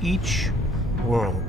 Each world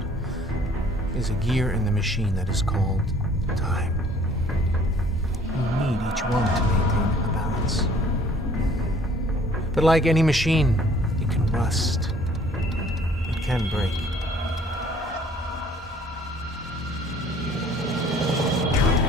is a gear in the machine that is called time. You need each one to maintain a balance. But like any machine, it can rust. It can break.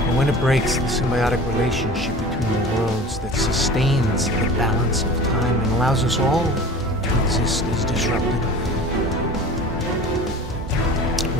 And when it breaks, the symbiotic relationship between the worlds that sustains the balance of time and allows us all to exist is disrupted.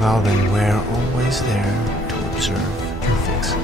Well, then we're always there to observe and fix it.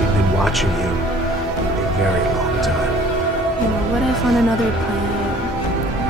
We've been watching you a very long time. You know, what if on another planet,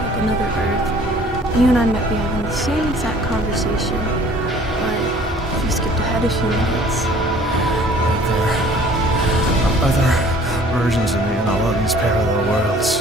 like another Earth, you and I might be having the same exact conversation, but if you skipped ahead a few minutes, Like there other versions of me in all of these parallel worlds.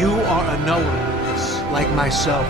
You are a knower, Lucas, like myself,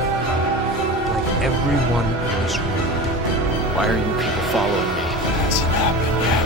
like everyone in this room. Why are you people following me? It hasn't happened yet. Join us!